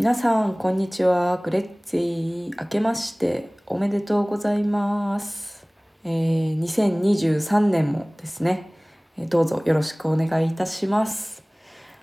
皆さんこんにちは。グレッツィ明けましておめでとうございます、えー、2023年もですね。えどうぞよろしくお願いいたします。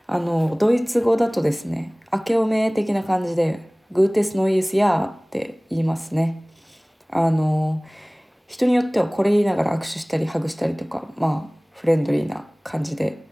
あのドイツ語だとですね明けおめ的な感じでグーテスノイエスヤーって言いますね。あの人によってはこれ言いながら握手したりハグしたりとかまあフレンドリーな感じで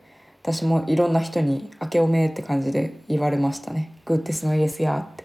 私もいろんな人に「明けおめ」って感じで言われましたね「グーテスのイエスや」って。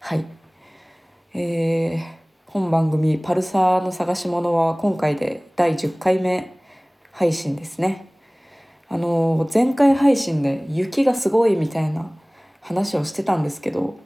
はい。えー、本番組「パルサーの探し物」は今回で第10回目配信ですね。あの前回配信で雪がすごいみたいな話をしてたんですけど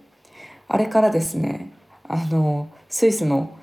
あれからですねあのスイスの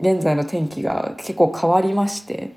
現在の天気が結構変わりまして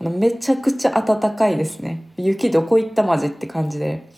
あのめちゃくちゃ暖かいですね。雪どこ行ったマジって感じで。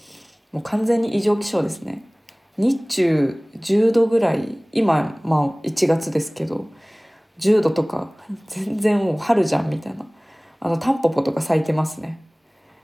もう完全に異常気象ですね。日中10度ぐらい今まあ1月ですけど10度とか全然もう春じゃんみたいな。あのタンポポとか咲いてますね。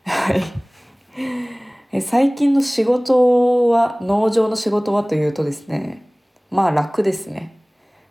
はい。最近の仕事は農場の仕事はというとですねまあ楽ですね。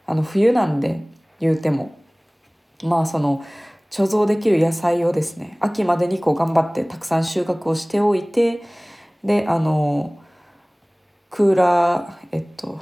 あの冬なんで言うても。まあその貯蔵できる野菜をですね秋までにこう頑張ってたくさん収穫をしておいてであのクーラーえっと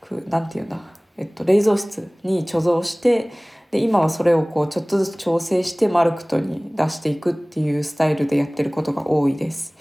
くなんていうんだ、えっと、冷蔵室に貯蔵してで今はそれをこうちょっとずつ調整してマルクトに出していくっていうスタイルでやってることが多いです。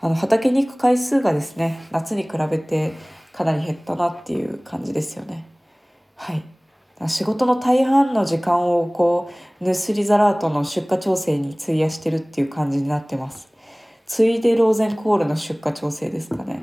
あの畑に行く回数がですね夏に比べてかなり減ったなっていう感じですよね。はい仕事の大半の時間をこうヌスリザラートの出荷調整に費やしてるっていう感じになってます。ついでローゼンコールの出荷調整ですかね。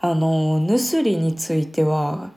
あのヌスリについては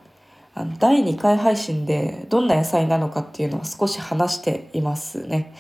あの第2回配信でどんな野菜なのかっていうのは少し話していますね。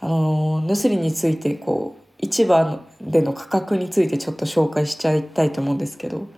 あのヌスリについてこう市場での価格についてちょっと紹介しちゃいたいと思うんですけど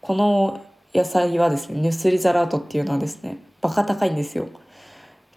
この野菜はですねヌスリザラートっていうのはですねバカ高いんですよ。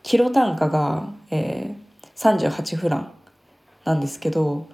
キロ単価が、えー、38フランなんですけど、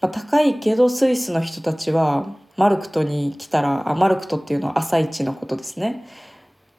まあ、高いけどスイスの人たちはマルクトに来たらあマルクトっていうのは朝市のことですね。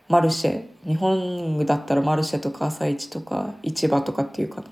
マルシェ。日本だったらマルシェとか朝市とか市場とかっていうか、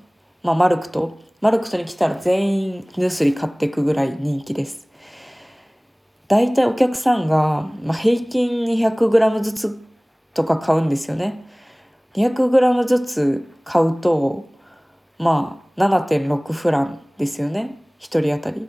まあ、マルクト。マルクトに来たら全員ヌスリ買っていくぐらい人気です。大体お客さんが、まあ、平均 200g ずつとか買うんですよね。200g ずつ買うとまあ7.6フランですよね。1人当たり。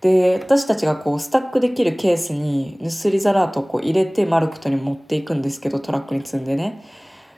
で私たちがこうスタックできるケースにヌスリザラートをこう入れてマルクトに持っていくんですけどトラックに積んでね。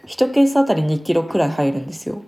1ケースあたり2キロくらい入るんですよ。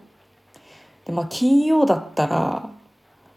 でまあ金曜だったら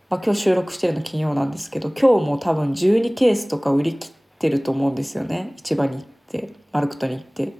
まあ、今日収録してるの金曜なんですけど今日も多分12ケースとか売り切ってると思うんですよね。市場に行ってマルクトに行って。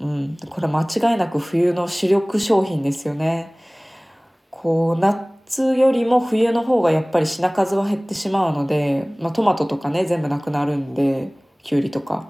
うん。これ間違いなく冬の主力商品ですよね。こう夏よりも冬の方がやっぱり品数は減ってしまうので、まあ、トマトとかね全部なくなるんできゅうりとか。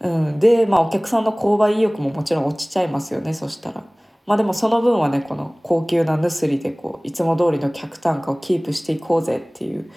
うん。でまあお客さんの購買意欲ももちろん落ちちゃいますよねそしたら。まあでもその分はねこの高級なヌスリでこういつも通りの客単価をキープしていこうぜっていう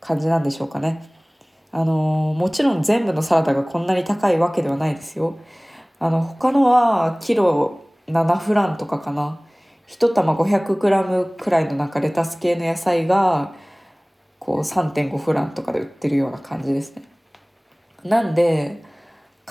感じなんでしょうかね。あのー、もちろん全部のサラダがこんなに高いわけではないですよ。あの他のはキロ7フランとかかな1玉 500g くらいのなんかレタス系の野菜がこう3.5フランとかで売ってるような感じですね。なんで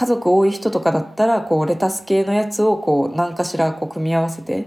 家族多い人とかだったらこうレタス系のやつをこう何かしらこう組み合わせて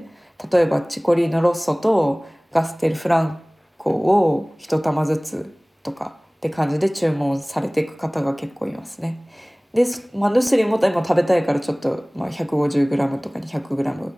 例えばチコリーノロッソとガステルフランコを一玉ずつとかって感じで注文されていく方が結構いますね。で、まあ、ヌスリも今食べたいからちょっと、ま、150g とか 200g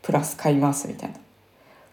プラス買いますみたいな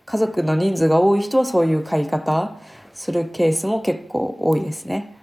家族の人数が多い人はそういう買い方するケースも結構多いですね。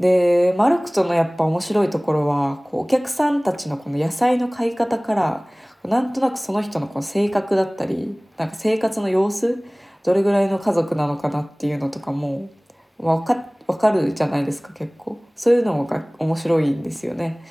でマルクトのやっぱ面白いところはこうお客さんたちのこの野菜の買い方からなんとなくその人のこの性格だったりなんか生活の様子どれぐらいの家族なのかなっていうのとかも分か分かるじゃないですか結構そういうのが面白いんですよね。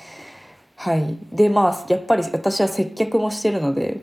はい、でまあやっぱり私は接客もしてるので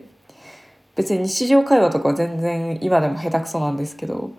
別に日常会話とかは全然今でも下手くそなんですけど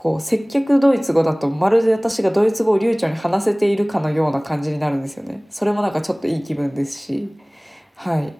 こう接客ドイツ語だとまるで私がドイツ語を流暢に話せているかのような感じになるんですよね。それもなんかちょっといい気分ですし。はい。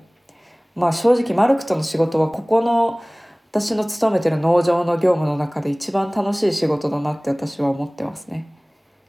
まあ正直マルクとの仕事はここの私の勤めてる農場の業務の中で一番楽しい仕事だなって私は思ってますね。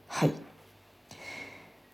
はい。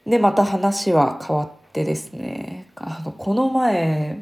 でまた話は変わってですね。あのこの前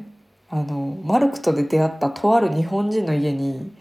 あのマルクとで出会ったとある日本人の家に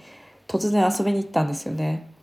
突然遊びに行ったんですよね。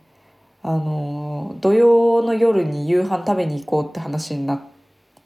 あの土曜の夜に夕飯食べに行こうって話になって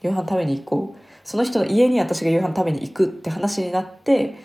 夕飯食べに行こうその人の家に私が夕飯食べに行くって話になって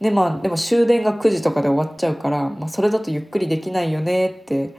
でまあでも終電が9時とかで終わっちゃうから、まあ、それだとゆっくりできないよねって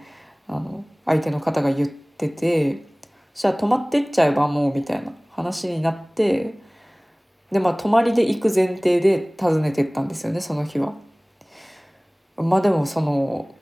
あの相手の方が言っててじゃあ泊まってっちゃえばもうみたいな話になってでまあ泊まりで行く前提で訪ねてったんですよねその日は。まあでもその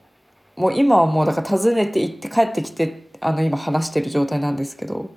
もう今はもうだから訪ねて行って帰ってきてあの今話してる状態なんですけど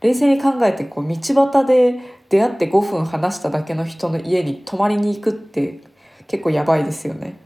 冷静に考えてこう道端で出会って5分話しただけの人の家に泊まりに行くって結構やばいですよね。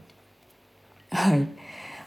はい。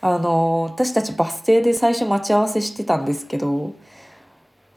あの私たちバス停で最初待ち合わせしてたんですけど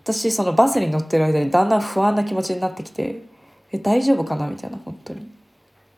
私そのバスに乗ってる間にだんだん不安な気持ちになってきてえ大丈夫かな？みたいな本当に。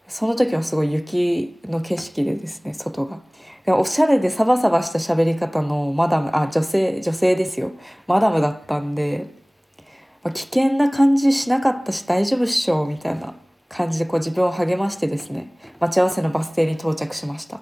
その時はすごい雪の景色でですね外が。おしゃれでサバサバした喋り方のマダムあ女性女性ですよマダムだったんで、まあ、危険な感じしなかったし大丈夫っしょみたいな感じでこう自分を励ましてですね待ち合わせのバス停に到着しました。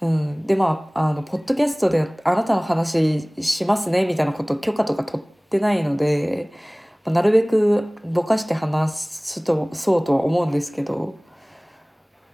うん、でまああのポッドキャストであなたの話しますねみたいなこと許可とか取ってないので、まあ、なるべくぼかして話すとそうとは思うんですけど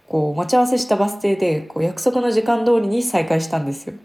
こう待ち合わせしたバス停でこう約束の時間通りに再開したんですよ。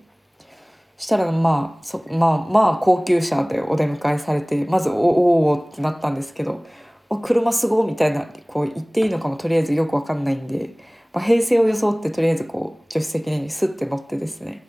したらまあそまあまあ高級車でお出迎えされてまずおおおってなったんですけど「車すご」みたいなこう言っていいのかもとりあえずよく分かんないんで、まあ、平成を装ってとりあえずこう助手席にスッて乗ってですね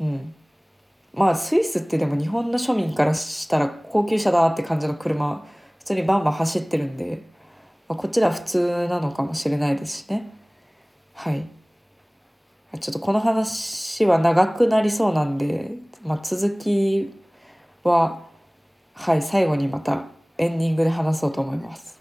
うんまあスイスってでも日本の庶民からしたら高級車だって感じの車普通にバンバン走ってるんで。まあ、こちら普通なのかもしれないですしね。はい。ちょっとこの話は長くなりそうなんで、まあ、続きははい最後にまたエンディングで話そうと思います。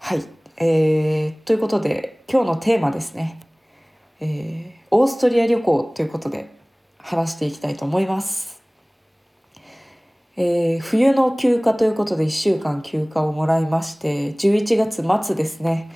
はい。えー、ということで今日のテーマですね、えー、オーストリア旅行ということで話していきたいと思います。えー、冬の休暇ということで1週間休暇をもらいまして11月末ですね、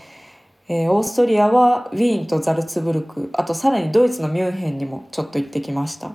えー、オーストリアはウィーンとザルツブルクあとさらにドイツのミュンヘンにもちょっと行ってきました。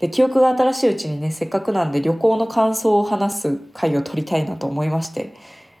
で記憶が新しいうちにねせっかくなんで旅行の感想を話す回を取りたいなと思いまして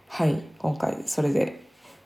はい今回それで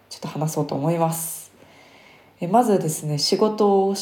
ちょっと話そうと思います。えまずですね仕事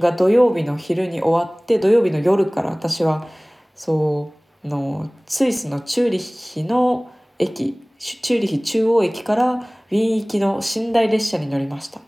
が土曜日の昼に終わって土曜日の夜から私はそうのスイスのチューリッヒの駅チューリヒ中央駅からウィーン行きの寝台列車に乗りました。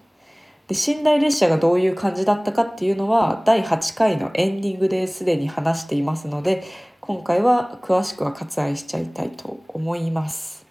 で寝台列車がどういう感じだったかっていうのは第8回のエンディングですでに話していますので今回は詳しくは割愛しちゃいたいと思います。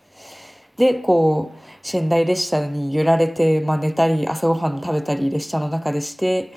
でこう寝台列車に揺られて、まあ、寝たり朝ごはん食べたり列車の中でして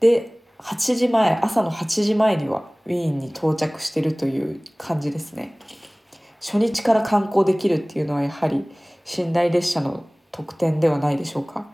で8時前朝の8時前にはウィーンに到着してるという感じですね。初日から観光できるっていうのはやはり寝台列車の特典ではないでしょうか。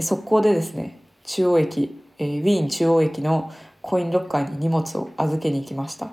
速攻でですね中央駅、えー、ウィーン中央駅のコインロッカーに荷物を預けに行きました。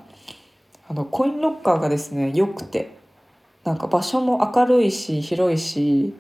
あのコインロッカーがですね良くてなんか場所も明るいし広いし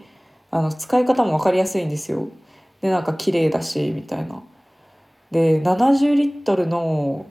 あの使い方も分かりやすいんですよ。でなんか綺麗だしみたいな。で70リットルの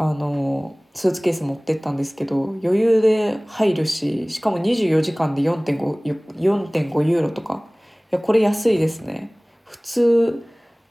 あのスーツケース持ってったんですけど余裕で入るししかも24時間で4.5 4.5ユーロとか。いやこれ安いですね。普通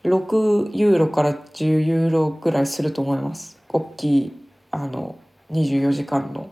6ユーロから10ユーロぐらいすると思います。大きいあの24時間の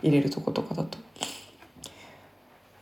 入れるとことかだと。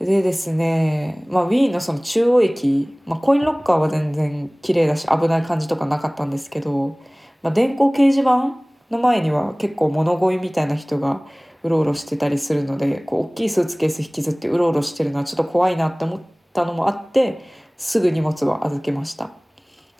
でですね、まあ、ウィーンのその中央駅、まあ、コインロッカーは全然綺麗だし危ない感じとかなかったんですけど、まあ、電光掲示板の前には結構物乞いみたいな人がうろうろしてたりするのでこう大きいスーツケース引きずってうろうろしてるのはちょっと怖いなって思ったのもあってすぐ荷物は預けました。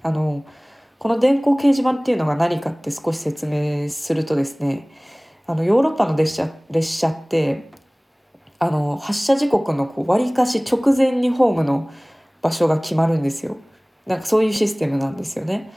あのこの電光掲示板っていうのが何かって少し説明するとですねあのヨーロッパの列車列車ってあの発車時刻のこう割かし直前にホームの場所が決まるんですよなんかそういうシステムなんですよね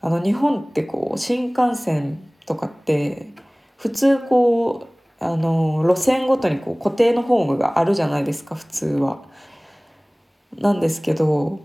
あの日本ってこう新幹線とかって普通こうあの路線ごとにこう固定のホームがあるじゃないですか普通は。なんですけど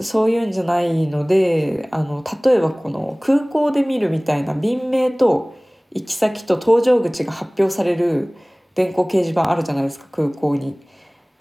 そういうんじゃないのであの例えばこの空港で見るみたいな便名と行き先と搭乗口が発表される電光掲示板あるじゃないですか空港に。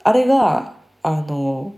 あれがあの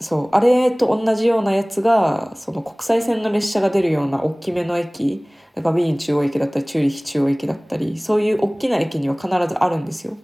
そうあれと同じようなやつがその国際線の列車が出るような大きめの駅だからウィーン中央駅だったりチューリヒ中央駅だったりそういう大きな駅には必ずあるんですよ。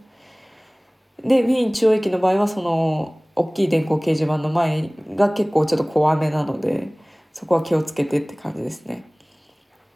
でウィーン中央駅の場合はその大きい電光掲示板の前が結構ちょっと怖めなのでそこは気をつけてって感じですね。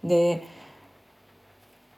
で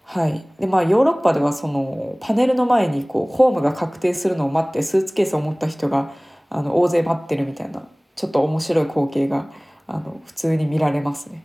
はいでまあヨーロッパではそのパネルの前にこうホームが確定するのを待ってスーツケースを持った人があの大勢待ってるみたいなちょっと面白い光景があの普通に見られますね。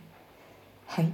はい。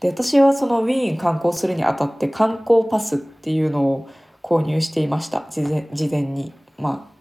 で私はそのウィーン観光するにあたって観光パスっていうのを購入していました。事前事前に。まあ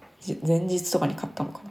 前日とかに買ったのか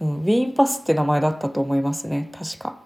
な、うん、ウィーンパスって名前だったと思いますね。確か。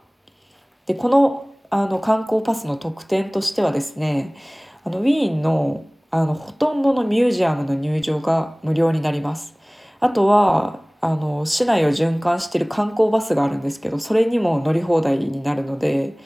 でこのあの観光パスの特典としてはですねあのウィーンのあのほとんどのミュージアムの入場が無料になります。あとはあの市内を循環してる観光バスがあるんですけどそれにも乗り放題になるので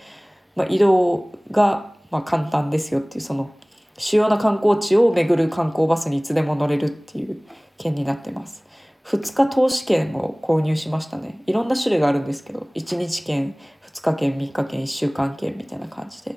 まあ、移動がまあ簡単ですよっていうその主要な観光地を巡る観光バスにいつでも乗れるっていう券になってます。2日投資券を購入しましたね。いろんな種類があるんですけど1日券2日券3日券1週間券みたいな感じで。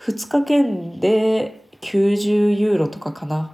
2日券で90ユーロとかかな。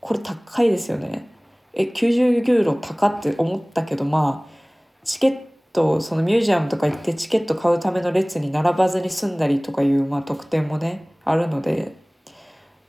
これ高いですよね。え90ユーロ高って思ったけどまあチケッとそのミュージアムとか行ってチケット買うための列に並ばずに済んだりとかいう、まあ、特典もねあるので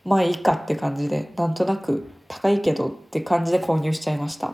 まあいいかって感じでなんとなく高いけどって感じで購入しちゃいました。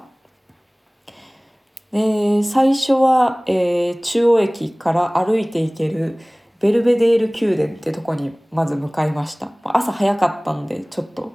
で最初は、えー、中央駅から歩いて行けるベルベデール宮殿ってとこにまず向かいました。朝早かったんでちょっと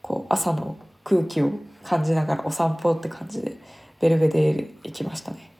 こう朝の空気を感じながらお散歩って感じでベルベデール行きましたね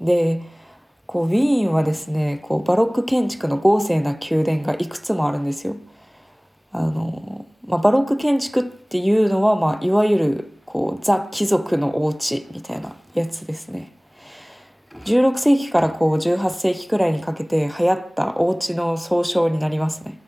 でこうウィーンはですねこうバロック建築の豪勢な宮殿がいくつもあるんですよ。あのまあ、バロック建築っていうのは、まあ、いわゆるこうザ貴族のお家みたいなやつですね。16世紀からこう18世紀くらいにかけて流行ったお家の総称になりますね。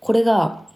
これが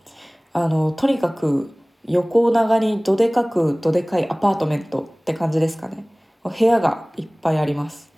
あのとにかく横長にどでかくどでかいアパートメントって感じですかね。部屋がいっぱいあります。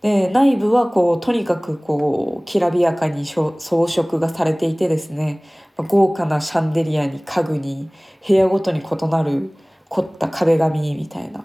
で内部はこうとにかくこうきらびやかに装飾がされていてですね豪華なシャンデリアに家具に部屋ごとに異なる凝った壁紙みたいな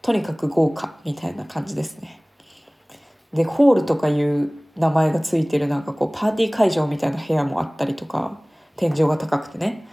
とにかく豪華みたいな感じですね。でホールとかいう名前がついてるなんかこうパーティー会場みたいな部屋もあったりとか天井が高くてね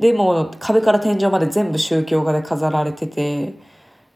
でも壁から天井まで全部宗教画で飾られてて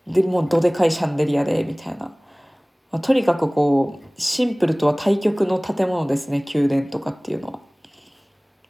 でもうどでかいシャンデリアでみたいな、まあ、とにかくこうシンプルとは対極の建物ですね宮殿とかっていうのは。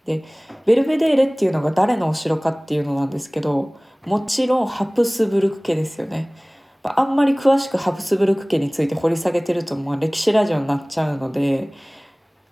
でベルベデーレっていうのが誰のお城かっていうのなんですけどもちろんハプスブルク家ですよね。あんまり詳しくハプスブルク家について掘り下げてるとまあ歴史ラジオになっちゃうので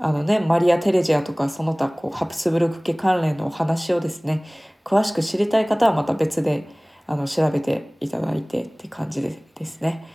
あのねマリア・テレジアとかその他こうハプスブルク家関連のお話をですね詳しく知りたい方はまた別であの調べていただいてって感じでですね。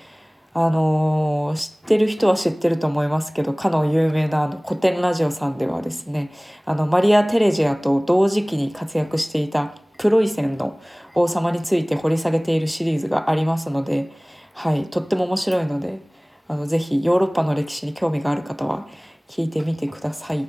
あのー、知ってる人は知ってると思いますけどかの有名なあの古典ラジオさんではですねあのマリア・テレジアと同時期に活躍していたプロイセンの王様について掘り下げているシリーズがありますので、はい、とっても面白いのであのぜひヨーロッパの歴史に興味がある方は聞いてみてください。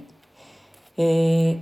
えー、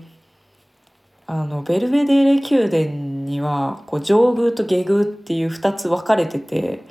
あのベルベデーレ宮殿にはこう上宮と下宮っていう2つ分かれてて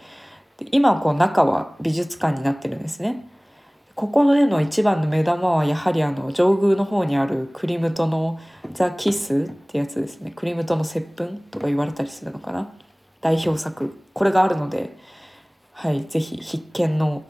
今こう中は美術館になってるんですね。ここでの一番の目玉はやはりあの上宮の方にあるクリムトのザ・キスってやつですねクリムトの接吻とか言われたりするのかな代表作これがあるのではい是非必見の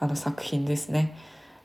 あの作品ですね。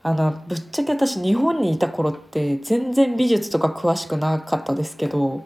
あのぶっちゃけ私日本にいた頃って全然美術とか詳しくなかったですけど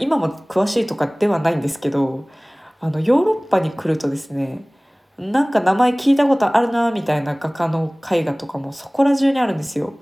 今も詳しいとかではないんですけどあのヨーロッパに来るとですねなんか名前聞いたことあるなみたいな画家の絵画とかもそこら中にあるんですよ。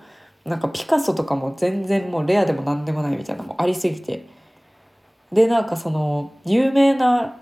なんかピカソとかも全然もうレアでも何でもないみたいなのもありすぎてでなんかその有名な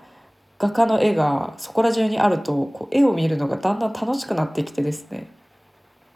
画家の絵がそこら中にあるとこう絵を見るのがだんだん楽しくなってきてですね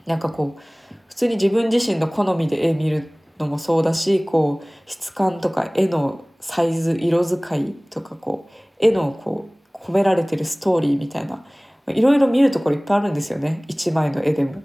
なんかこう普通に自分自身の好みで絵見るのもそうだしこう質感とか絵のサイズ色使いとかこう絵のこう込められてるストーリーみたいないろいろ見るところいっぱいあるんですよね。一枚の絵でも。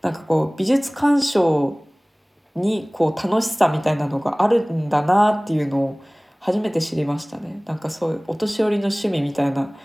なんかこう美術鑑賞にこう楽しさみたいなのがあるんだなっていうのを初めて知りましたね。なんかそういうお年寄りの趣味みたいな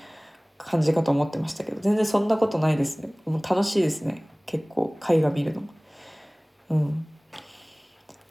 感じかと思ってましたけど全然そんなことないですね。もう楽しいですね。結構絵画見るの。うん。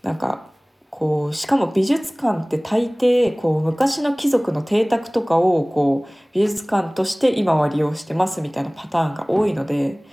なんかこうしかも美術館って大抵こう昔の貴族の邸宅とかをこう美術館として今は利用してますみたいなパターンが多いので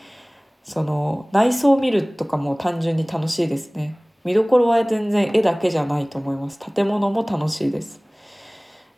その内装を見るとかも単純に楽しいですね。見どころは全然絵だけじゃないと思います。建物も楽しいです。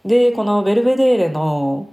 でこのベルベデーレの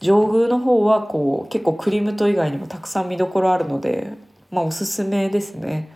上宮の方はこう結構クリムト以外にもたくさん見どころあるのでまあおすすめですね。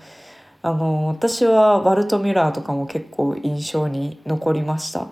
あの私はバルト・ミュラーとかも結構印象に残りました。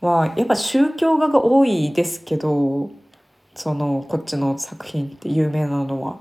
まあやっぱ宗教画が多いですけどそのこっちの作品って有名なのは。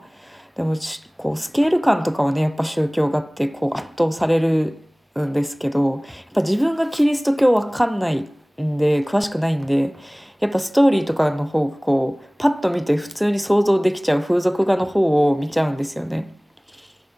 でもこうスケール感とかはねやっぱ宗教画ってこう圧倒されるんですけどやっぱ自分がキリスト教わかんないんで詳しくないんでやっぱストーリーとかの方がこうパッと見て普通に想像できちゃう風俗画の方を見ちゃうんですよね。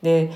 で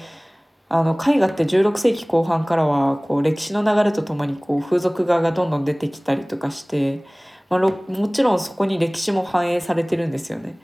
あの絵画って16世紀後半からはこう歴史の流れとともにこう風俗画がどんどん出てきたりとかして、まあ、もちろんそこに歴史も反映されてるんですよね。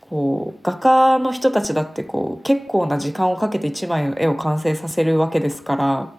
こう画家の人たちだってこう結構な時間をかけて1枚の絵を完成させるわけですから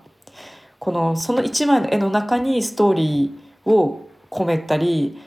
このその1枚の絵の中にストーリーを込めたり、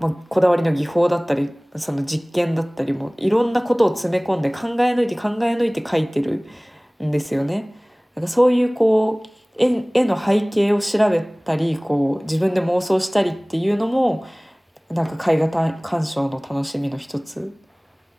まあ、こだわりの技法だったりその実験だったりもいろんなことを詰め込んで考え抜いて考え抜いて描いてるんですよね。なんかそういうこう絵絵の背景を調べたりこう自分で妄想したりっていうのもなんか絵画鑑賞の楽しみの一つ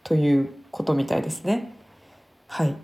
ということみたいですね。はい、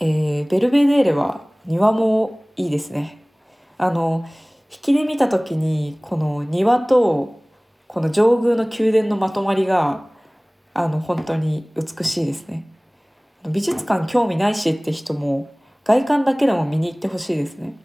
えー、ベルベデーレは庭もいいですね。あの引きで見た時にこの庭とこの上宮の宮殿のまとまりがあの本当に美しいですね。美術館興味ないしって人も外観だけでも見に行ってほしいですね。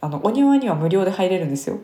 あのお庭には無料で入れるんですよ。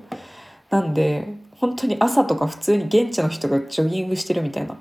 なんで本当に朝とか普通に現地の人がジョギングしてるみたいな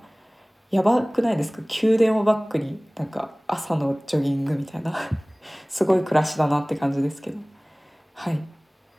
やばくないですか？宮殿をバックになんか朝のジョギングみたいな すごい暮らしだなって感じですけどはい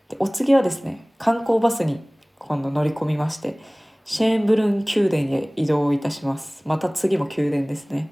でお次はですね観光バスに今度乗り込みましてシェーンブルン宮殿へ移動いたします。また次も宮殿ですね。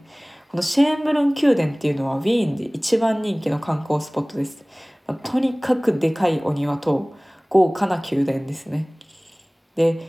このシェーンブルン宮殿っていうのはウィーンで一番人気の観光スポットです、まあ、とにかくでかいお庭と豪華な宮殿ですね。で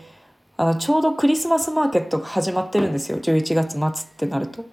あのちょうどクリスマスマーケットが始まってるんですよ。11月末ってなると。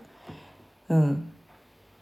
うん、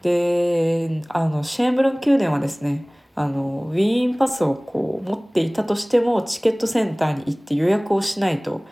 であのシェーンブルン宮殿はですねあのウィーンパスをこう持っていたとしてもチケットセンターに行って予約をしないと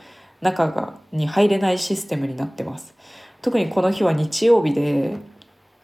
中がに入れないシステムになってます。特にこの日は日曜日で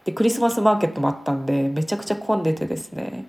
でクリスマスマーケットもあったんでめちゃくちゃ混んでてですね、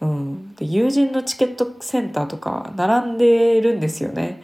うん、で友人のチケットセンターとか並んでるんですよね。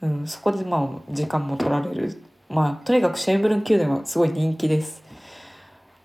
うん、そこでまあ時間も取られる。まあとにかくシェーンブルン宮殿はすごい人気です。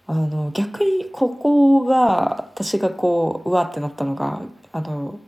あの逆にここが私がこううわってなったのがあの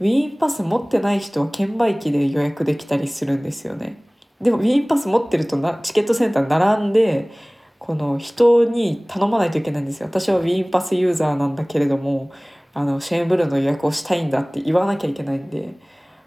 ウィーンパス持ってない人は券売機で予約できたりするんですよねでもウィーンパス持ってるとなチケットセンター並んでこの人に頼まないといけないんですよ私はウィーンパスユーザーなんだけれどもあのシェーンブルンの予約をしたいんだって言わなきゃいけないんで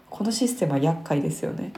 このシステムは厄介ですよね。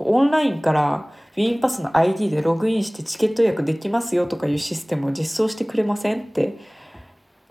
オンラインからウィーンパスの ID でログインしてチケット予約できますよとかいうシステムを実装してくれませんって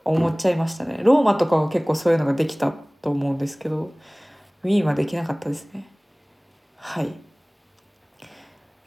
思っちゃいましたね。ローマとかは結構そういうのができたと思うんですけどウィーンはできなかったですね。はい。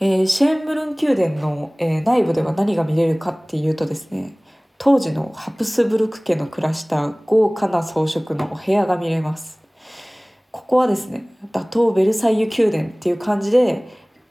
えーシェーンブルン宮殿の、えー内部では何が見れるかっていうとですね当時のハプスブルク家の暮らした豪華な装飾のお部屋が見れますここはですね打倒ベルサイユ宮殿っていう感じで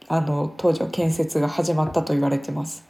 あの当時は建設が始まったと言われてます。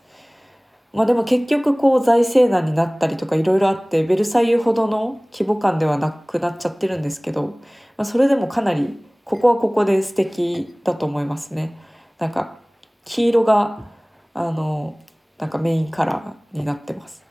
まあでも結局こう財政難になったりとかいろいろあってベルサイユほどの規模感ではなくなっちゃってるんですけど、まあ、それでもかなりここはここで素敵だと思いますね。なんか黄色があのなんかメインカラーになってます。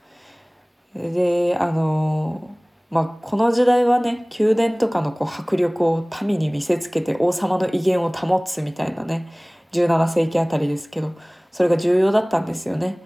であのまあこの時代はね宮殿とかのこう迫力を民に見せつけて王様の威厳を保つみたいなね17世紀あたりですけどそれが重要だったんですよね。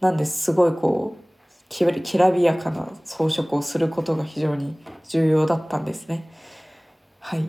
なんですごいこうきらびやかな装飾をすることが非常に重要だったんですね。はい。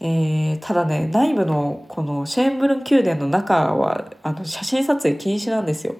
えーただね内部のこのシェーンブルン宮殿の中はあの写真撮影禁止なんですよ。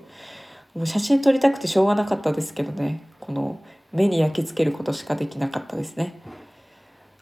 もう写真撮りたくてしょうがなかったですけどねこの目に焼き付けることしかできなかったですね。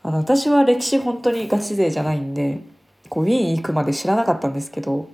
あの私は歴史本当にガチ勢じゃないんでこうウィーン行くまで知らなかったんですけど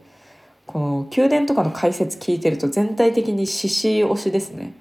この宮殿とかの解説聞いてると全体的に獅子推しですね。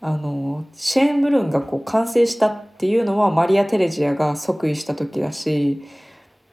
あのシェーンブルンがこう完成したっていうのはマリア・テレジアが即位した時だし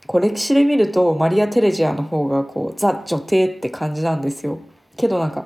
こう歴史で見るとマリア・テレジアの方がこうザ女帝って感じなんですよ。けどなんか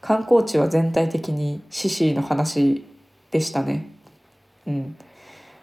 観光地は全体的に獅子の話でしたね。うん。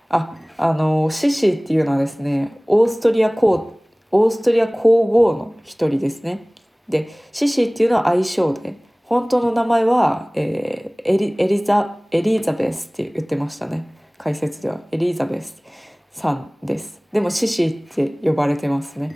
ああの獅子っていうのはですねオーストリア皇オーストリア皇后の一人ですね。で獅子っていうのは愛称で本当の名前は、えーエリエリザエリザベスって言ってましたね。解説ではエリザベスさんです。でも獅子って呼ばれてますね。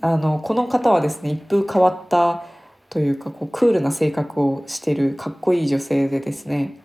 あのこの方はですね一風変わったというかこうクールな性格をしてるかっこいい女性でですね。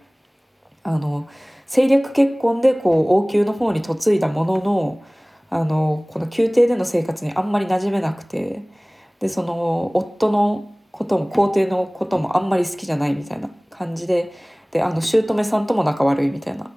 あの政略結婚でこう王宮の方に嫁いだもののあのこの宮廷での生活にあんまり馴染めなくてでその夫のことも皇帝のこともあんまり好きじゃないみたいな感じでであの姑さんとも仲悪いみたいな。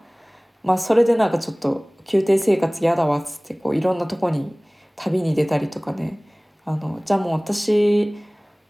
まあそれでなんかちょっと宮廷生活嫌だわっつってこういろんなとこに旅に出たりとかね。あのじゃあもう私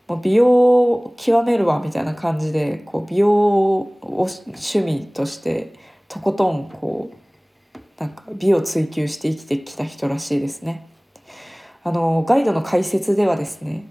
もう美容を極めるわみたいな感じでこう美容を趣味としてとことんこうなんか美を追求して生きてきた人らしいですね。あのガイドの解説ではですね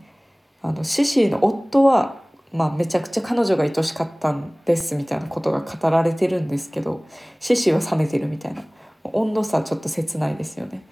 あのシシーの夫は、まあ、めちゃくちゃ彼女が愛しかったんですみたいなことが語られてるんですけどシシーは冷めてるみたいな温度差ちょっと切ないですよね。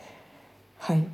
はい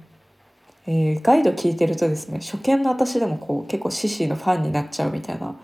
えーガイド聞いてるとですね初見の私でもこう結構シシーのファンになっちゃうみたいな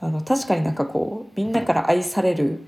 あの確かになんかこうみんなから愛される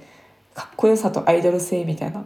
かっこよさとアイドル性みたいな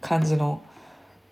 感じの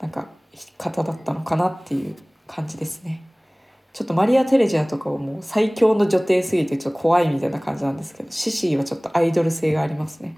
なんか方だったのかなっていう感じですね。ちょっとマリア・テレジアとかはもう最強の女帝すぎてちょっと怖いみたいな感じなんですけどシシーはちょっとアイドル性がありますね。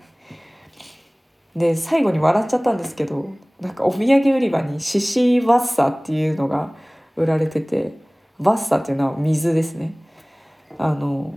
で最後に笑っちゃったんですけどなんかお土産売り場にシシーワッサーっていうのが売られててワッサっていうのは水ですね。あの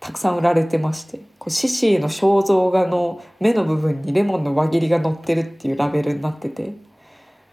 たくさん売られてましてこうシシーの肖像画の目の部分にレモンの輪切りが載ってるっていうラベルになってて、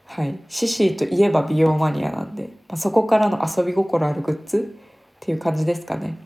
はい、シシーといえば美容マニアなんで、まあ、そこからの遊び心あるグッズっていう感じですかね。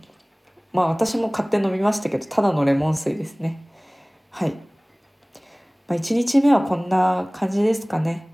まあ私も買って飲みましたけどただのレモン水ですね。はい、まあ、1日目はこんな感じですかね。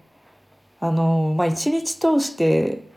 あのまあ一日通して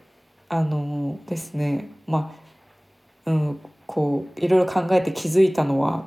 あのですねまあうんこういろいろ考えて気づいたのは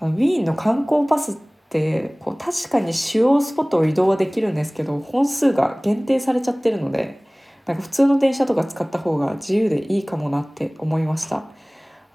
あのウィーンの観光バスってこう確かに主要スポットを移動はできるんですけど本数が限定されちゃってるのでなんか普通の電車とか使った方が自由でいいかもなって思いました。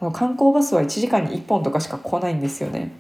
あの観光バスは1時間に1本とかしか来ないんですよね。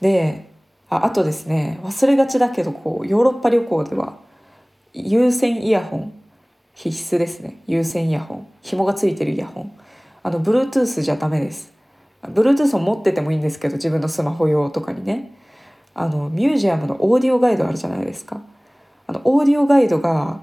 でああとですね忘れがちだけどこうヨーロッパ旅行では有線イヤホン必須ですね。有線イヤホン。紐がついてるイヤホン。あの Bluetooth じゃダメです。Bluetooth を持っててもいいんですけど自分のスマホ用とかにね。あのミュージアムのオーディオガイドあるじゃないですか。あのオーディオガイドが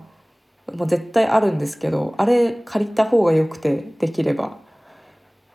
もう絶対あるんですけどあれ借りた方がよくてできれば。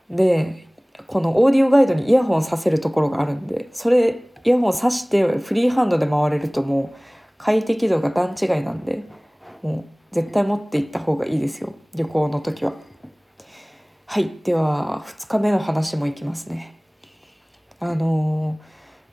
でこのオーディオガイドにイヤホンさせるところがあるんでそれイヤホンさしてフリーハンドで回れるともう快適度が段違いなんでもう絶対持って行った方がいいですよ。旅行の時は。はい。では2日目の話もいきますね。あの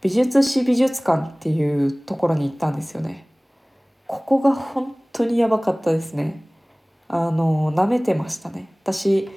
美術史美術館っていうところに行ったんですよね。ここが本当にやばかったですね。あの舐めてましたね。私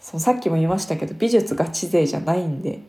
そのさっきも言いましたけど美術ガチ勢じゃないんで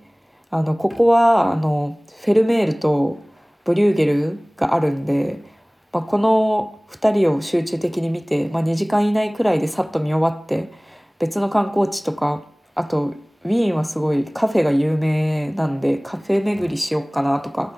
あのここはあのフェルメールとブリューゲルがあるんで、まあ、この2人を集中的に見て、まあ、2時間以内くらいでさっと見終わって別の観光地とかあとウィーンはすごいカフェが有名なんでカフェ巡りしようかなとか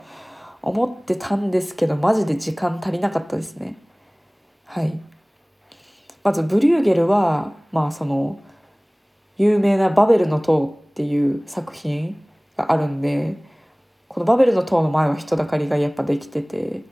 思ってたんですけどマジで時間足りなかったですね。はい。まずブリューゲルはまあその有名な「バベルの塔」っていう作品があるんでこのバベルの塔の前は人だかりがやっぱできてて、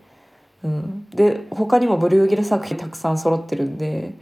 うん、で他にもブリューゲル作品たくさん揃ってるんで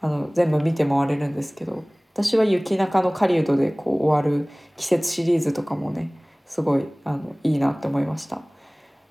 あの全部見て回れるんですけど私は雪中の狩人でこう終わる季節シリーズとかもねすごいあのいいなって思いました。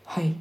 はい、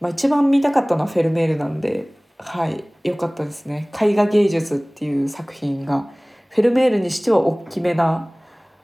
まあ、一番見たかったのはフェルメールなんではい。良かったですね。絵画芸術っていう作品がフェルメールにしては大きめな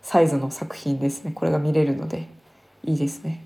サイズの作品ですね。これが見れるのでいいですね。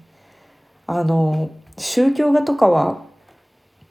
あの宗教画とかは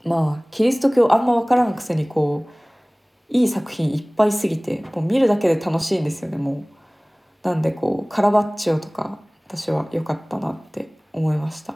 まあキリスト教あんま分からんくせにこういい作品いっぱいすぎてもう見るだけで楽しいんですよねもう。なんでこうカラバッチョとか私は良かったなって思いました。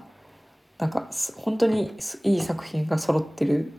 なんか本当にいい作品が揃ってるっ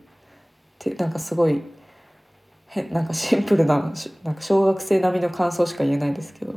てなんかすごいへなんかシンプルななんか小学生並みの感想しか言えないですけど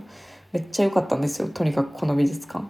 めっちゃ良かったんですよとにかくこの美術館。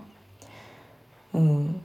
うん、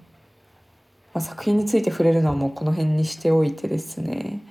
まあ、作品について触れるのはもうこの辺にしておいてですね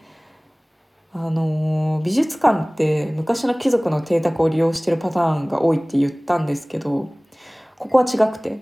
あの美術館って昔の貴族の邸宅を利用してるパターンが多いって言ったんですけどここは違くて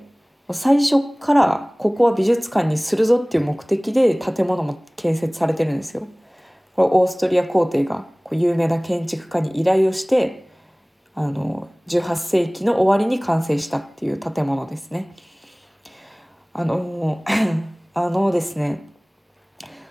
最初からここは美術館にするぞっていう目的で建物も建設されてるんですよ。これオーストリア皇帝がこう有名な建築家に依頼をしてあの18世紀の終わりに完成したっていう建物ですね。あのあのですね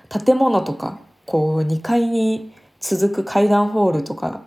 建物とかこう2階に続く階段ホールとか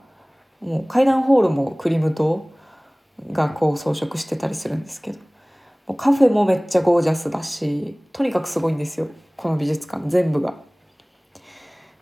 もう階段ホールもクリムトがこう装飾してたりするんですけどもうカフェもめっちゃゴージャスだしとにかくすごいんですよこの美術館全部が。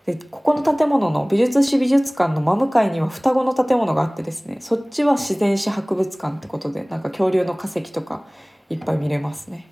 でここの建物の美術史美術館の真向かいには双子の建物があってですねそっちは自然史博物館ってことでなんか恐竜の化石とかいっぱい見れますね。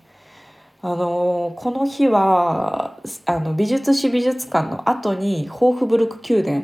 あのこの日はあの美術史美術館の後にホーフブルク宮殿っ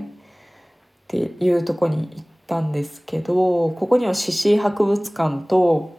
ていうとこに行ったんですけどここには獅子博物館と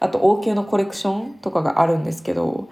あと王宮のコレクションとかがあるんですけど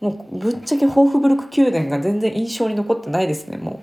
もうぶっちゃけホーフブルク宮殿が全然印象に残ってないですねも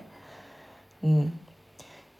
う。うん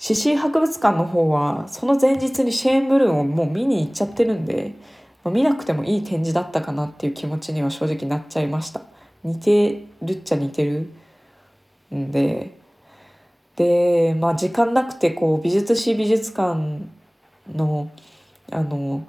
獅子博物館の方はその前日にシェーンブルーンをもう見に行っちゃってるんで見なくてもいい展示だったかなっていう気持ちには正直なっちゃいました。似てるっちゃ似てる。んででまあ時間なくてこう美術史美術館のあの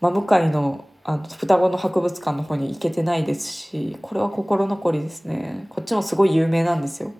真向かいのあの双子の博物館の方に行けてないですしこれは心残りですね。こっちもすごい有名なんですよ。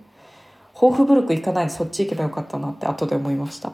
ホーフブルク行かないでそっち行けばよかったなって後で思いました。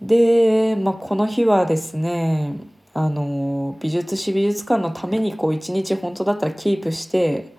で、まあ、この日はですねあの美術史美術館のためにこう一日本当だったらキープして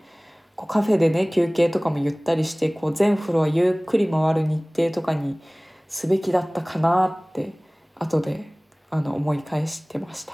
こうカフェでね休憩とかもゆったりしてこう全フロアゆっくり回る日程とかにすべきだったかなって後であの思い返してました。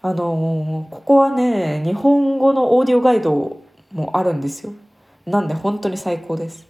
あのここはね日本語のオーディオガイドもあるんですよ。なんで本当に最高です。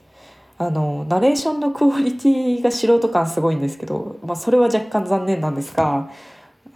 あのナレーションのクオリティが素人感すごいんですけど、まあ、それは若干残念なんですが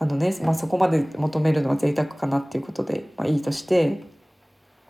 あのね、まあ、そこまで求めるのは贅沢かなっていうことで、まあ、いいとして。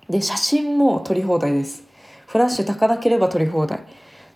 で写真も撮り放題です。フラッシュ高なければ撮り放題。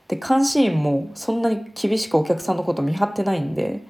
で監視員もそんなに厳しくお客さんのこと見張ってないんで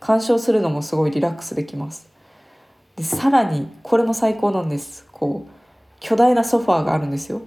鑑賞するのもすごいリラックスできます。でさらにこれも最高なんです。こう巨大なソファーがあるんですよ。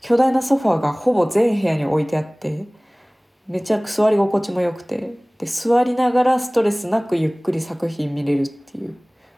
巨大なソファーがほぼ全部屋に置いてあってめちゃく座り心地も良くてで座りながらストレスなくゆっくり作品見れるっていう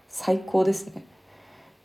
最高ですね。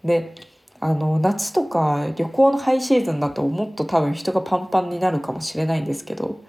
であの夏とか旅行のハイシーズンだともっと多分人がパンパンになるかもしれないんですけど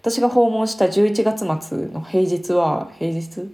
私が訪問した11月末の平日は平日？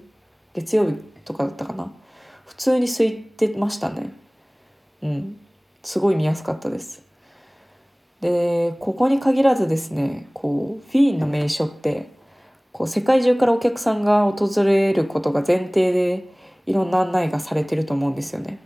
月曜日とかだったかな？普通に空いてましたね。うん。すごい見やすかったです。でここに限らずですねこうフィーンの名所ってこう世界中からお客さんが訪れることが前提でいろんな案内がされてると思うんですよね。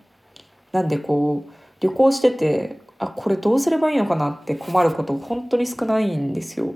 なんでこう旅行しててあこれどうすればいいのかなって困ること本当に少ないんですよ。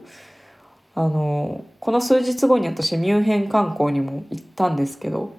あのこの数日後に私ミュンヘン観光にも行ったんですけど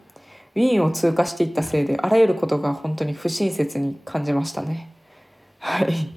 ウィーンを通過していったせいであらゆることが本当に不親切に感じましたね。はい。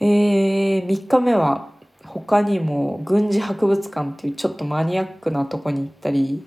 えー、3日目は他にも軍事博物館っていうちょっとマニアックなとこに行ったり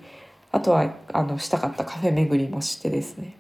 あとはあのしたかったカフェ巡りもしてですね。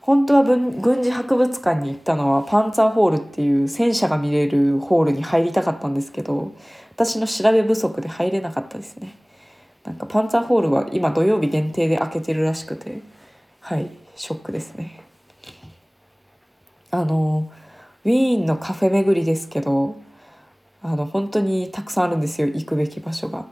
本当は軍事博物館に行ったのはパンツァーホールっていう戦車が見れるホールに入りたかったんですけど私の調べ不足で入れなかったですね。なんかパンツァーホールは今土曜日限定で開けてるらしくてはいショックですね。あのウィーンのカフェ巡りですけどあの本当にたくさんあるんですよ行くべき場所が。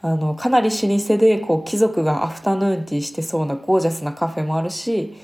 あのかなり老舗でこう貴族がアフタヌーンティーしてそうなゴージャスなカフェもあるし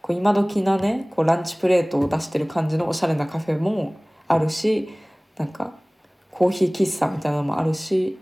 こう今時なねこうランチプレートを出してる感じのおしゃれなカフェもあるしなんかコーヒー喫茶みたいなのもあるし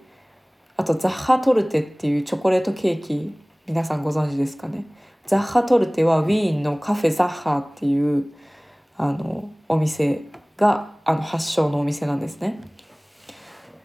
あとザッハトルテっていうチョコレートケーキ皆さんご存知ですかねザッハトルテはウィーンのカフェザッハっていうあのお店があの発祥のお店なんですね。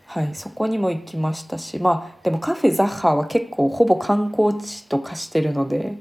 はい、そこにも行きましたしまあでもカフェザッハーは結構ほぼ観光地と化してるので、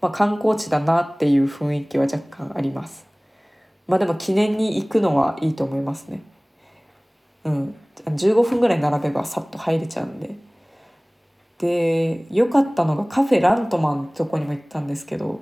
まあ、観光地だなっていう雰囲気は若干あります。まあでも記念に行くのはいいと思いますね。うん。15分ぐらい並べばさっと入れちゃうんで。で良かったのがカフェラントマンってとこにも行ったんですけど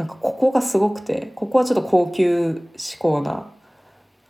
なんかここがすごくてここはちょっと高級志向な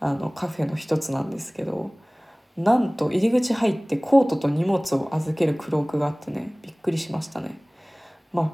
あのカフェの一つなんですけどなんと入り口入ってコートと荷物を預けるクロークがあってねびっくりしましたね。ま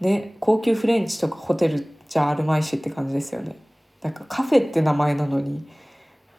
あね高級フレンチとかホテルじゃあるまいしって感じですよね。なんかカフェって名前なのに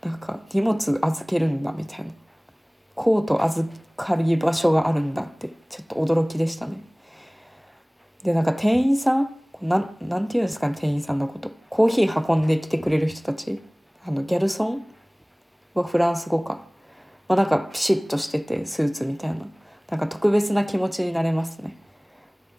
なんか荷物預けるんだみたいな。コート預かり場所があるんだってちょっと驚きでしたね。でなんか店員さんななんていうんですかね店員さんのこと。コーヒー運んできてくれる人たち。あのギャルソンはフランス語か、まあ、なんかピシッとしててスーツみたいな。なんか特別な気持ちになれますね。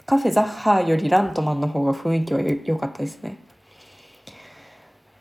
カフェザッハーよりラントマンの方が雰囲気は良かったですね。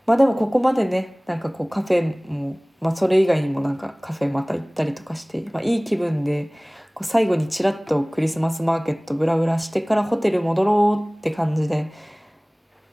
まあでもここまでねなんかこうカフェも、まあ、それ以外にもなんかカフェまた行ったりとかして、まあ、いい気分でこう最後にちらっとクリスマスマーケットブラブラしてからホテル戻ろうって感じで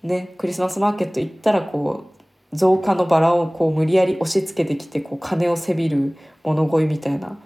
ねクリスマスマーケット行ったらこう増加のバラをこう無理やり押し付けてきてこう金をせびる物乞いみたいな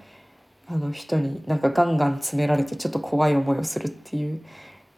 あの人になんかガンガン詰められてちょっと怖い思いをするっていう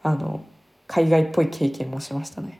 あの海外っぽい経験もしましたね。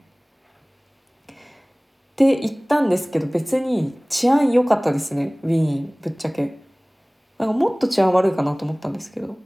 って言ったんですけど別に治安良かったですねウィーンぶっちゃけ。なんかもっと治安悪いかなと思ったんですけど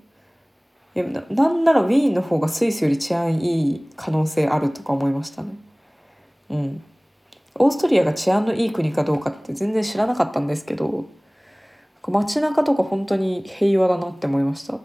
いやなんならウィーンの方がスイスより治安いい可能性あるとか思いましたね。うん。オーストリアが治安のいい国かどうかって全然知らなかったんですけど街中とか本当に平和だなって思いました。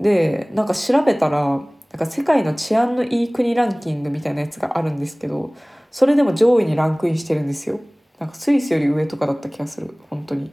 でなんか調べたらなんか世界の治安のいい国ランキングみたいなやつがあるんですけどそれでも上位にランクインしてるんですよ。なんかスイスより上とかだった気がする。本当に。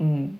うん、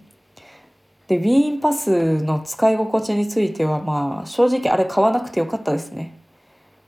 でウィーンパスの使い心地についてはまあ正直あれ買わなくてよかったですね。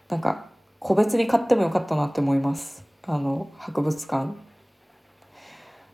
なんか個別に買ってもよかったなって思います。あの博物館。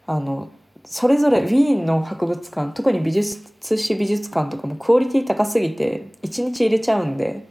あのそれぞれウィーンの博物館特に美術史美術館とかもクオリティ高すぎて1日入れちゃうんで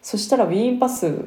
そしたらウィーンパス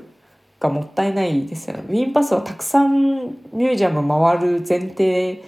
がもったいないですよね。ウィーンパスはたくさんミュージアム回る前提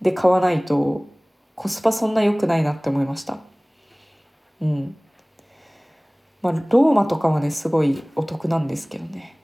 で買わないとコスパそんな良くないなって思いました。うん。まあローマとかはねすごいお得なんですけどね。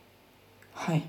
はい。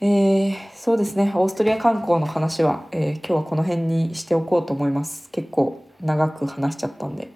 えー、そうですね。オーストリア観光の話は、えー、今日はこの辺にしておこうと思います。結構長く話しちゃったんで。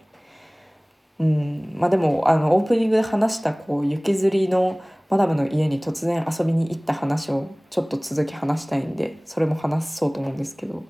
うん。まあでもあのオープニングで話したこう雪吊りのマダムの家に突然遊びに行った話をちょっと続き話したいんでそれも話そうと思うんですけど。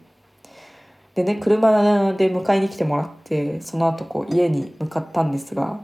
でね車で迎えに来てもらってその後こう家に向かったんですが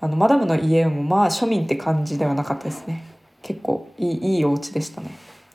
あのマダムの家もまあ庶民って感じではなかったですね。結構いいいいお家でしたね。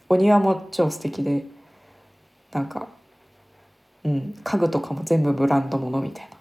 お庭も超素敵でなんかうん家具とかも全部ブランド物みたいな。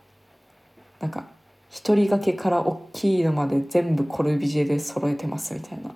なんか一人掛けから大きいのまで全部コルビジェで揃えてますみたいな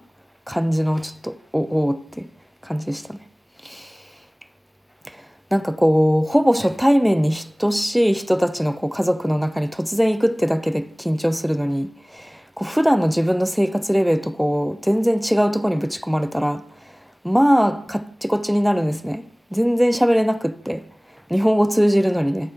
感じのちょっとおおって感じでしたね。なんかこうほぼ初対面に等しい人たちのこう家族の中に突然行くってだけで緊張するのにこう普段の自分の生活レベルとこう全然違うとこにぶち込まれたらまあカッチコチになるんですね。全然喋れなくって日本語通じるのにね。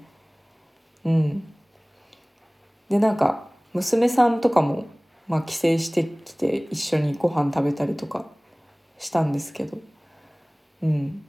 うん。でなんか娘さんとかも、まあ、帰省してきて一緒にご飯食べたりとかしたんですけど。うん。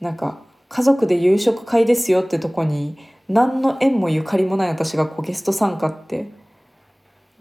なんか家族で夕食会ですよってとこに何の縁もゆかりもない私がこうゲスト参加って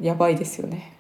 やばいですよね、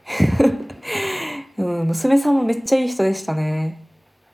うん、娘さんもめっちゃいい人でしたね。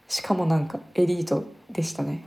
しかもなんかエリートでしたね。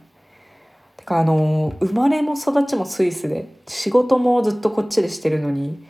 てかあの生まれも育ちもスイスで仕事もずっとこっちでしてるのに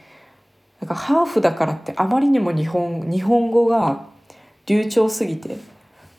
なんかハーフだからってあまりにも日本日本語が流暢すぎて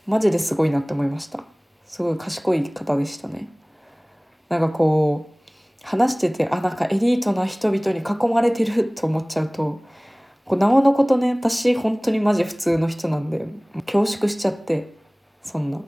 マジですごいなって思いました。すごい賢い方でしたね。なんかこう話しててあなんかエリートな人々に囲まれてると思っちゃうとこうなおのことね私本当にマジ普通の人なんで恐縮しちゃってそんな。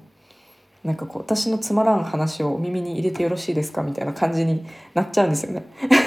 なんかこう私のつまらん話をお耳に入れてよろしいですかみたいな感じになっちゃうんですよね。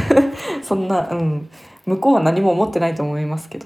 そんなうん。向こうは何も思ってないと思いますけど。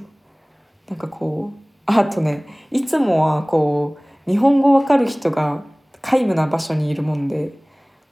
なんかこうあとねいつもはこう日本語わかる人が皆無な場所にいるもんで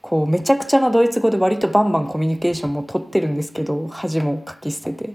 こうめちゃくちゃなドイツ語で割とバンバンコミュニケーションも取ってるんですけど恥もかき捨てて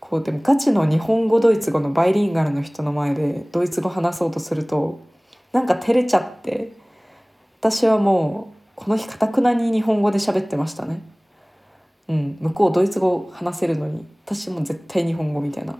こうでもガチの日本語ドイツ語のバイリンガルの人の前でドイツ語話そうとするとなんか照れちゃって私はもうこの日かたくなに日本語で喋ってましたね。うん、向こうドイツ語話せるのに私も絶対日本語みたいな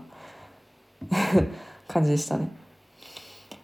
感じでしたね。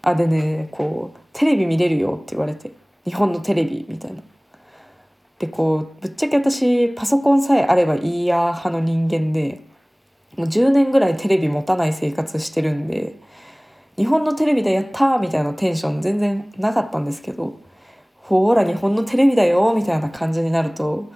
あでねこう「テレビ見れるよ」って言われて日本のテレビみたいな。でこうぶっちゃけ私パソコンさえあればいいや派の人間でもう10年ぐらいテレビ持たない生活してるんで日本のテレビでやったみたいなテンション全然なかったんですけどほら日本のテレビだよみたいな感じになると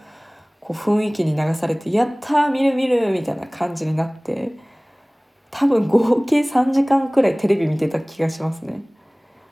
こう雰囲気に流されてやった見る見るみたいな感じになって多分合計3時間くらいテレビ見てた気がしますね。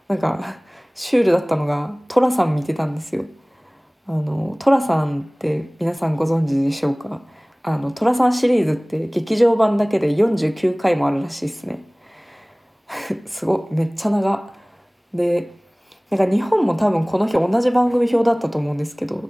なんかシュールだったのが寅さん見てたんですよ。あの寅さんって皆さんご存知でしょうか？あの寅さんシリーズって劇場版だけで49回もあるらしいですね。すごいめっちゃ長。でなんか日本も多分この日同じ番組表だったと思うんですけど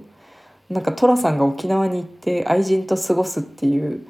なんか寅さんが沖縄に行って愛人と過ごすっていう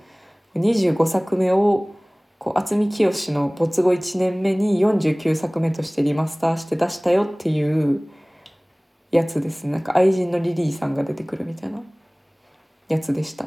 25作目をこう渥美清の没後1年目に49作目としてリマスターして出したよっていうやつです。なんか愛人のリリーさんが出てくるみたいなやつでした。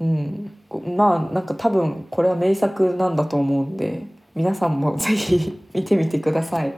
うん。まあなんか多分これは名作なんだと思うんで皆さんもぜひ 見てみてください。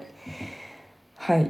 はい。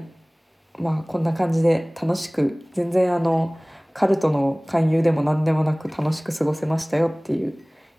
まあこんな感じで楽しく全然あのカルトの勧誘でも何でもなく楽しく過ごせましたよっていう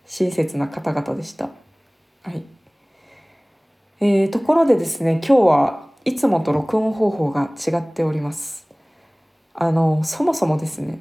親切な方々でした。はいえー、ところでですね今日はいつもと録音方法が違っております。あのそもそもですね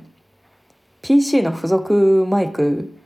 PC の付属マイク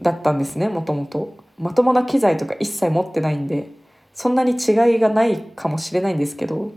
だったんですねもともと。まともな機材とか一切持ってないんでそんなに違いがないかもしれないんですけど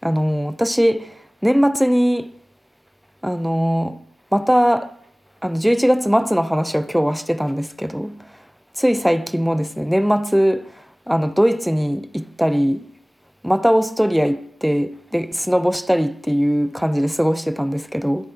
あの私年末にあのまたあの11月末の話を今日はしてたんですけどつい最近もですね年末あのドイツに行ったりまたオーストリア行ってでスノボしたりっていう感じで過ごしてたんですけど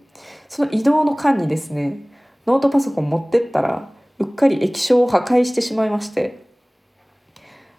その移動の間にですねノートパソコン持ってったらうっかり液晶を破壊してしまいまして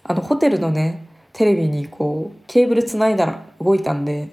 あのホテルのねテレビにこうケーブルつないだら動いたんで、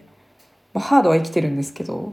まあ、ハードは生きてるんですけど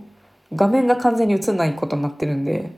画面が完全に映んないことになってるんで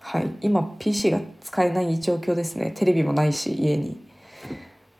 はい。今 PC が使えない状況ですね。テレビもないし家に。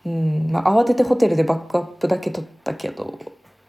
うん。まあ慌ててホテルでバックアップだけ取ったけど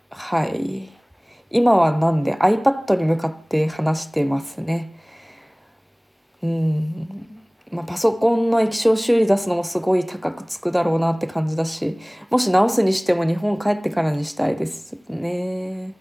はい。今はなんで iPad に向かって話してますね。うん。まあ、パソコンの液晶修理出すのもすごい高くつくだろうなって感じだしもし直すにしても日本帰ってからにしたいですね。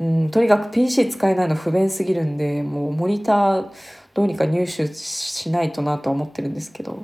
うんとにかく PC 使えないの不便すぎるんでもうモニターどうにか入手しないとなとは思ってるんですけど。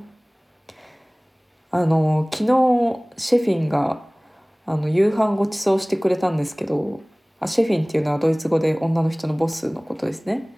あの昨日シェフィンがあの夕飯ごちそうしてくれたんですけどあシェフィンっていうのはドイツ語で女の人のボスのことですね。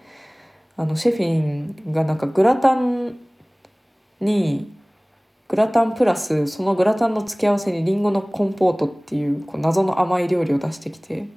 あのシェフィンがなんかグラタンにグラタンプラスそのグラタンの付け合わせにりんごのコンポートっていうこう謎の甘い料理を出してきて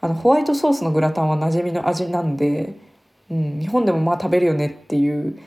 あのホワイトソースのグラタンは馴染みの味なんで、うん、日本でもまあ食べるよねっていう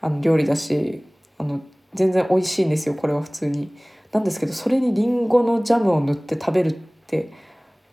あの料理だしあの全然美味しいんですよこれは普通に。なんですけどそれにりんごのジャムを塗って食べるって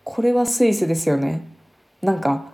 これはスイスですよね。なんか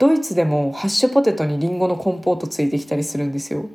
ドイツでもハッシュポテトにりんごのコンポートついてきたりするんですよ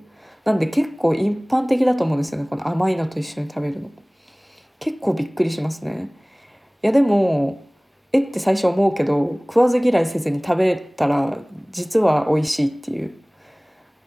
なんで結構一般的だと思うんですよねこの甘いのと一緒に食べるの結構びっくりしますねいやでもえって最初思うけど食わず嫌いせずに食べたら実は美味しいっていう。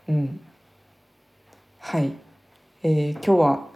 うん。はい、えー、今日は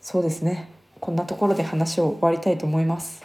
そうですね。こんなところで話を終わりたいと思います。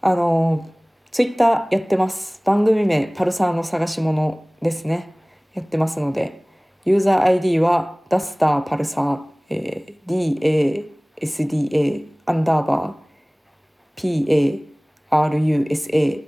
あのーツイッターやってます。番組名パルサーの探し物ですね。やってますので、ユーザー ID はダスターパルサー、えー、DASDA アンダーバー RUSA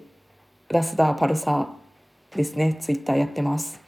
ラスダーパルサーですね。ツイッターやってます。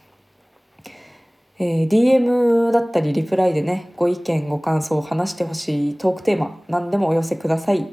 えー、DM だったりリプライでねご意見ご感想を話してほしいトークテーマ何でもお寄せください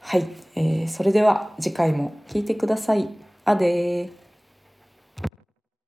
はい、えー、それでは次回も聴いてください。あで